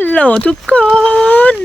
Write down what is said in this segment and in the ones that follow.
ฮัลโหลทุกคน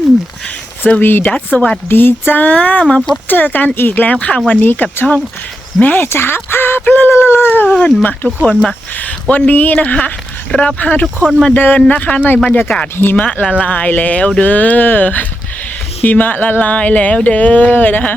สวีดัสสวัสดีจ้า มาพบเจอกันอีกแล้วค่ะ วันนี้กับช่องแม่จ๋าพาเพลินมาทุกคนมา วันนี้นะคะ เราพาทุกคนมาเดินนะคะ ในบรรยากาศหิมะละลายแล้วเด้อหิมะละลายแล้วเด้อนะคะ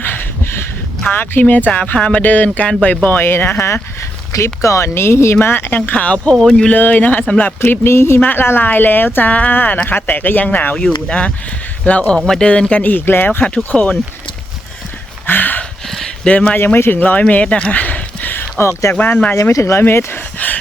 พาร์คที่แม่จ๋าพามาเดินกันบ่อยๆนะคะ คลิปก่อนนี้หิมะยังขาวโพลนอยู่เลยนะคะสำหรับคลิปนี้หิมะละลายแล้วจ้านะคะ แต่ก็ยังหนาวอยู่นะ เราออกมาเดินกันอีกแล้วค่ะทุกคน เดินมายังไม่ถึงร้อยเมตรนะคะ ออกจากบ้านมายังไม่ถึงร้อยเมตร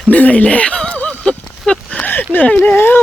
เหนื่อยแล้ว เหนื่อยแล้ว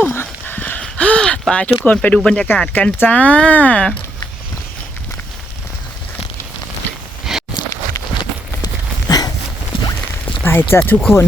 ไปทุกคนไปดูบรรยากาศกันจ้า ไปจ้ะทุกคน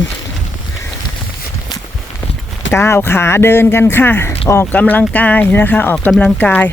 ก้าวขาเดินกันค่ะ ออกกำลังกายนะคะ ออกกำลังกาย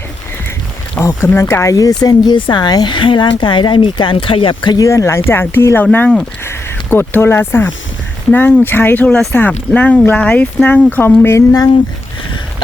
ออกกำลังกายยืดเส้นยืดสายให้ร่างกายได้มีการขยับขยื่นหลังจากที่เรานั่งกดโทรศัพท์ นั่งใช้โทรศัพท์ นั่งไลฟ์นั่งคอมเมนต์นั่ง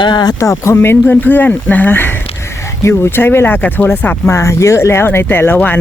ออตอบคอมเมนต์เพื่อนๆนะคะอยู่ใช้เวลากับโทรศัพท์มาเยอะแล้วในแต่ละวัน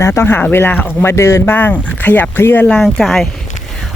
นะต้องหาเวลาออกมาเดินบ้าง ขยับเขยื่อนร่างกาย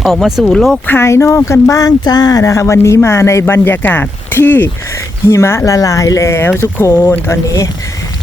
ออกมาสู่โลกภายนอกกันบ้างจ้านะคะ วันนี้มาในบรรยากาศที่หิมะละลายแล้วทุกคนตอนนี้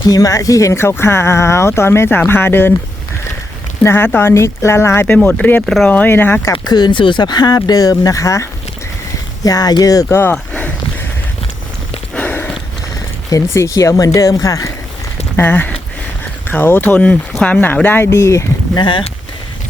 หิมะที่เห็นขาวๆตอนแม่จ๋าพาเดินนะคะ ตอนนี้ละลายไปหมดเรียบร้อยนะคะ กลับคืนสู่สภาพเดิมนะคะหญ้าเยอะก็ เห็นสีเขียวเหมือนเดิมค่ะนะ เขาทนความหนาวได้ดีนะคะ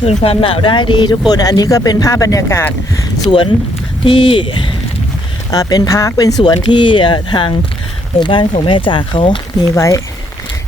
ทนความหนาวได้ดีทุกคนอันนี้ก็เป็นภาพบรรยากาศสวนที่เป็นพาร์คเป็นสวนที่ทางหมู่บ้านของแม่จ่าเขามีไว้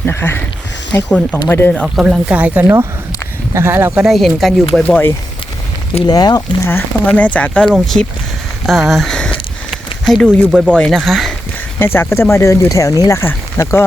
นะคะ ให้คนออกมาเดินออกกำลังกายกันเนาะนะคะ เราก็ได้เห็นกันอยู่บ่อยๆอยู่แล้วนะคะเพราะว่าแม่จ๋าก็ลงคลิปให้ดูอยู่บ่อยๆนะคะ แม่จ๋าก็จะมาเดินอยู่แถวนี้แหละค่ะ แล้วก็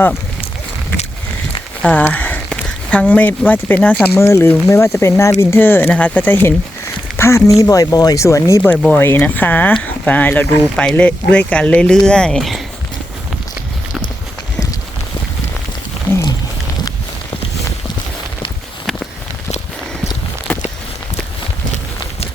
ทั้งไม่ว่าจะเป็นหน้าซัมเมอร์หรือไม่ว่าจะเป็นหน้าวินเทอร์นะคะ ก็จะเห็นภาพนี้บ่อยๆ สวนนี้บ่อยๆนะคะไปเราดูไปเรื่อยด้วยกันเรื่อยๆ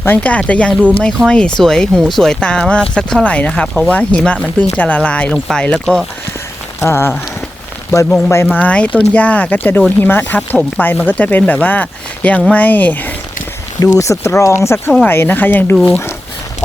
มันก็อาจจะยังดูไม่ค่อยสวยหูสวยตามากสักเท่าไหร่นะคะ เพราะว่าหิมะมันเพิ่งจะละลายลงไปแล้วก็เอ่อ ใบมงใบไม้ ต้นหญ้าก็จะโดนหิมะทับถมไป มันก็จะเป็นแบบว่ายังไม่ดูสตรองสักเท่าไหร่นะคะ ยังดู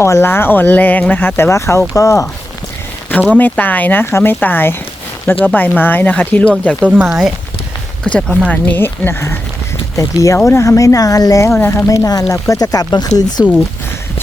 อ่อนล้าอ่อนแรงนะคะ แต่ว่าเขาก็เขาก็ไม่ตายนะเขาไม่ตายแล้วก็ใบไม้นะคะ ที่ร่วงจากต้นไม้ ก็จะประมาณนี้นะคะแต่เดี๋ยวนะคะไม่นานแล้วนะคะ ไม่นานเราก็จะกลับมาคืนสู่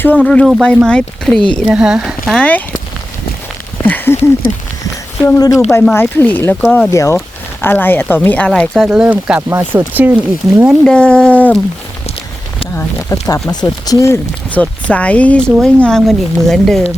ช่วงฤดูใบไม้ผลินะคะไอ ช่วงฤดูใบไม้ผลิแล้วก็เดี๋ยวอะไรอะต่อมีอะไรก็เริ่มกลับมาสดชื่นอีกเหมือนเดิมอ่าเดี๋ยวก็กลับมาสดชื่น สดใสสวยงามกันอีกเหมือนเดิม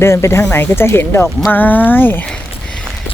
เดินไปทางไหนก็จะเห็นดอกไม้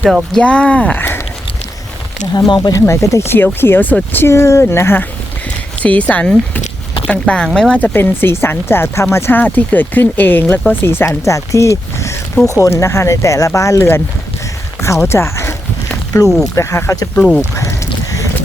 ดอกหญ้านะคะมองไปทางไหนก็จะเขียวเขียวสดชื่นนะคะสีสัน ต่างๆ ไม่ว่าจะเป็นสีสันจากธรรมชาติที่เกิดขึ้นเอง แล้วก็สีสันจากที่ผู้คนนะคะในแต่ละบ้านเรือน เขาจะปลูกนะคะ เขาจะปลูก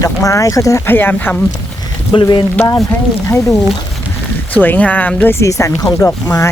ดอกไม้เขาจะพยายามทำบริเวณบ้านให้ให้ดูสวยงามด้วยสีสันของดอกไม้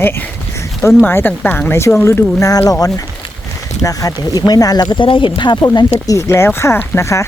ต้นไม้ต่างๆ ในช่วงฤดูหน้าร้อนนะคะ เดี๋ยวอีกไม่นานเราก็จะได้เห็นภาพพวกนั้นกันอีกแล้วค่ะนะคะ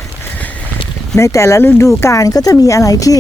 ในแต่ละฤดูกาลก็จะมีอะไรที่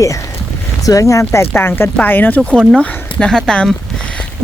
สวยงามแตกต่างกันไปเนาะทุกคนเนาะนะคะ ตาม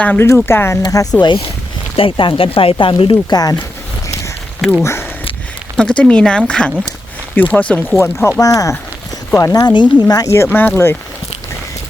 ตามฤดูกาลนะคะ สวยแตกต่างกันไปตามฤดูกาลดู มันก็จะมีน้ำขังอยู่พอสมควร เพราะว่าก่อนหน้านี้หิมะเยอะมากเลย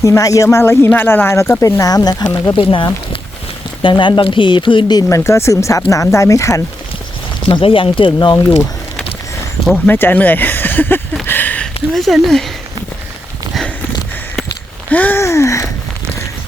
หิมะเยอะมากแล้วหิมะละลายมันก็เป็นน้ำนะคะ มันก็เป็นน้ำดังนั้นบางทีพื้นดินมันก็ซึมซับน้ำได้ไม่ทัน มันก็ยังเจิ่งนองอยู่ โอ้แม่จ๋าเหนื่อย แม่จ๋าเหนื่อย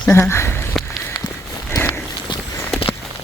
นะคะ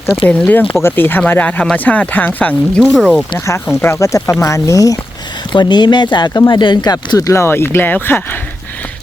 ก็เป็นเรื่องปกติธรรมดาธรรมชาติทางฝั่งยุโรปนะคะ ของเราก็จะประมาณนี้ วันนี้แม่จ๋าก็มาเดินกับสุดหล่ออีกแล้วค่ะ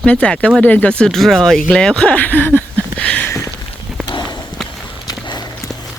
แม่จ๋าก็มาเดินกับสุดหล่ออีกแล้วค่ะ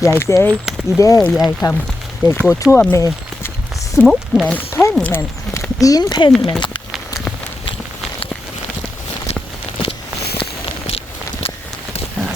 ใหญ่เจ๊อีเด้ใหญ่คำเดี๋ยวโกชั่วเมสมุกแมนเพนแมนอินเพนแมน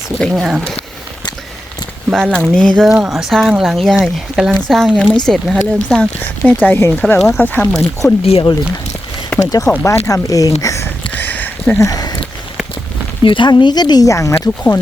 ส วยงาม บ้านหลังนี้ก็สร้างหลังใหญ่กำลังสร้างยังไม่เสร็จนะคะ เริ่มสร้างแม่ใจเห็นเขาแบบว่าเขาทำเหมือนคนเดียวเลยนะเหมือนเจ้าของบ้านทำเองนะคะอยู่ทางนี้ก็ดีอย่างนะทุกคน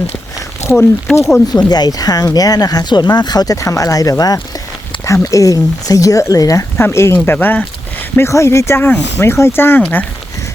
คนผู้คนส่วนใหญ่ทางเนี้ยนะคะ ส่วนมากเขาจะทำอะไรแบบว่าทำเองซะเยอะเลยนะทำเองแบบว่า ไม่ค่อยได้จ้าง ไม่ค่อยจ้างนะ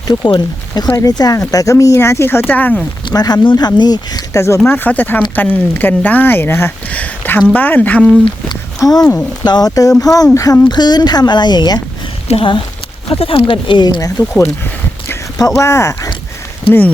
ทุกคนไม่ค่อยได้จ้าง แต่ก็มีนะที่เขาจ้างมาทำนู่นทำนี่ แต่ส่วนมากเขาจะทำกันกันได้นะคะทำบ้านทำห้องต่อเติมห้องทำพื้นทำอะไรอย่างเงี้ยนะคะเขาจะทำกันเองนะทุกคน เพราะว่าหนึ่ง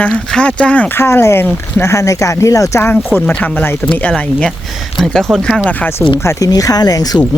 นะค่าจ้างค่าแรงนะคะในการที่เราจ้างคนมาทำอะไรตัวนี้อะไรอย่างเงี้ยมันก็ค่อนข้างราคาสูงค่ะที่นี่ค่าแรงสูง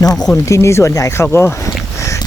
เนาะคนที่นี่ส่วนใหญ่เขาก็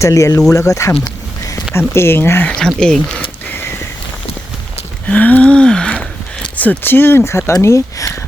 จะเรียนรู้แล้วก็ทำทำเองนะทำเองอา สดชื่นค่ะ ตอนนี้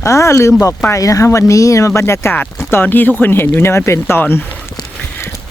อ่าลืมบอกไปนะคะ วันนี้บรรยากาศตอนที่ทุกคนเห็นอยู่เนี่ยมันเป็นตอน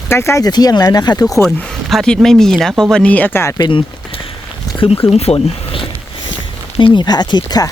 ใกล้ๆจะเที่ยงแล้วนะคะ ทุกคนพระอาทิตย์ไม่มีนะ เพราะวันนี้อากาศเป็นคึ้มคึ้มฝน ไม่มีพระอาทิตย์ค่ะ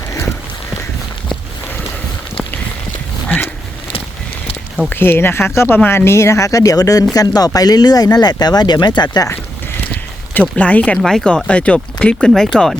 โอเคนะคะ ก็ประมาณนี้นะคะ ก็เดี๋ยวเดินกันต่อไปเรื่อยๆ นั่นแหละแต่ว่าเดี๋ยวแม่จัดจะจบไลฟ์กันไว้ก่อนเออจบคลิปกันไว้ก่อน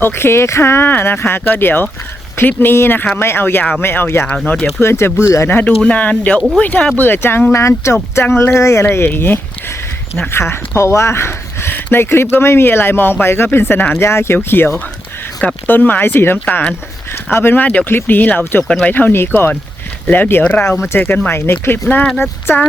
โอเคค่ะนะคะก็เดี๋ยวคลิปนี้นะคะไม่เอายาวไม่เอายาวเนาะเดี๋ยวเพื่อนจะเบื่อนะดูนานเดี๋ยวอุ้ยน่าเบื่อจังนานจบจังเลยอะไรอย่างนี้นะคะ เพราะว่าในคลิปก็ไม่มีอะไรมองไปก็เป็นสนามหญ้าเขียวๆกับต้นไม้สีน้ำตาล เอาเป็นว่าเดี๋ยวคลิปนี้เราจบกันไว้เท่านี้ก่อน แล้วเดี๋ยวเรามาเจอกันใหม่ในคลิปหน้านะจ๊ะ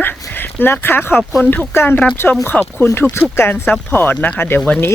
นะคะ ขอบคุณทุกการรับชมขอบคุณทุกๆการซัพพอร์ตนะคะ เดี๋ยววันนี้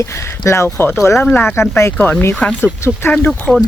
เราขอตัวล่ำลากันไปก่อนมีความสุขทุกท่านทุกคน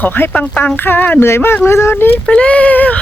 ขอให้ปังๆค่ะเหนื่อยมากเลยตอนนี้ไปแล้ว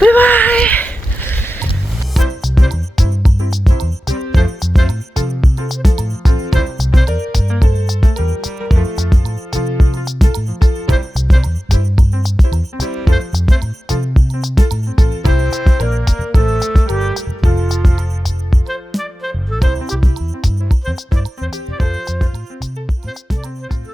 บ๊ายบาย